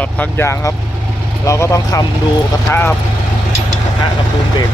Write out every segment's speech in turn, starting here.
อดพักยางครับ เราก็ต้องคำดูกระทะครับกระทะกับปูนเบรก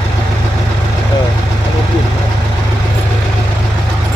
เออให้มันอุ่นครับ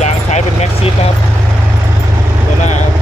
ยางใช้เป็นแม็กซิสนะครับตัวหน้าครับ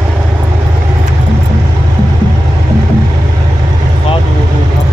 ขอดูดูครับ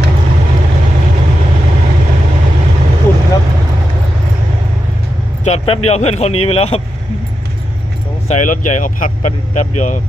อุ่นครับ จอดแป๊บเดียวเพื่อนเขาหนีไปแล้วครับ สงสัยรถใหญ่เขาพักกันแป๊บเดียวครับ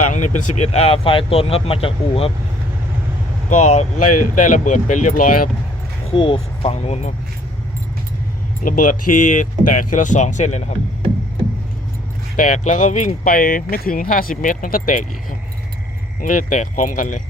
หลังนี่เป็น 11R ไฟล์ตนครับมาจากอู่ครับ ก็ไล่ได้ระเบิดไปเรียบร้อยครับ คู่ฝั่งนู้นครับ ระเบิดทีแตกทีละสองเส้นเลยนะครับ แตกแล้วก็วิ่งไปไม่ถึง 50 เมตร มันก็แตกอีกครับ มันก็จะแตกพร้อมกันเลย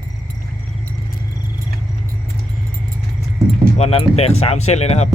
วันนั้นแตกสามเส้นเลยนะครับ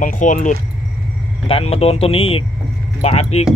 บางโคนหลุดดันมาโดนตัวนี้อีกบาดอีก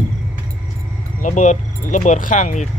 ระเบิดระเบิดข้างอีก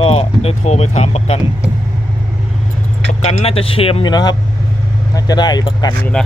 ก็ได้โทรไปถามประกัน ประกันน่าจะเชมอยู่นะครับ น่าจะได้ประกันอยู่นะ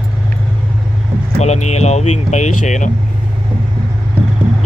กรณีเราวิ่งไปเฉยเนอะ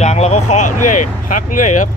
ยางเราก็เคาะเรื่อยพักเรื่อยครับ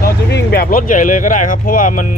เราจะวิ่งแบบรถใหญ่เลยก็ได้ครับ เพราะว่ามัน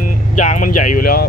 ยางมันใหญ่อยู่แล้ว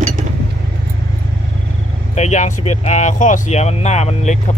แต่ยาง 11R ข้อเสียมันหน้ามันเล็กครับ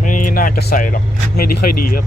ไม่น่าจะใส่หรอก ไม่ดีค่อยดีครับ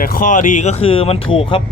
แต่ข้อดีก็คือมันถูกครับ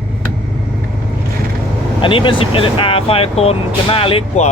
อันนี้เป็น 11R ไฟตนจะหน้าเล็กกว่า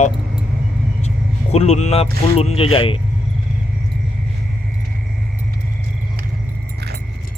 คุณลุนนะครับ คุณลุนจะใหญ่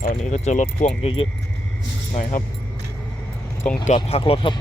อันนี้ก็จะรถพ่วงเยอะๆหน่อยครับ ตรงจอดพักรถครับ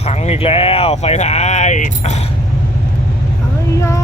พังอีกแล้ว ไฟท้ายอายา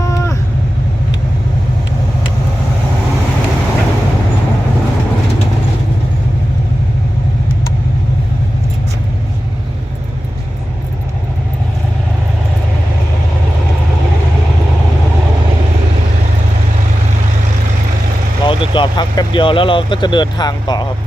เรา จะจอดพักแป๊บเดียวแล้วเราก็จะเดินทางต่อครับ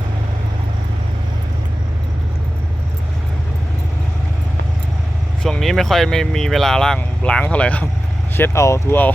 ช่วงนี้ไม่ค่อยไม่มีเวลาล้างล้างเท่าไหร่ครับ เช็ดเอาทูเอา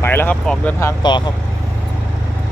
ไปแล้วครับออกเดินทางต่อครับ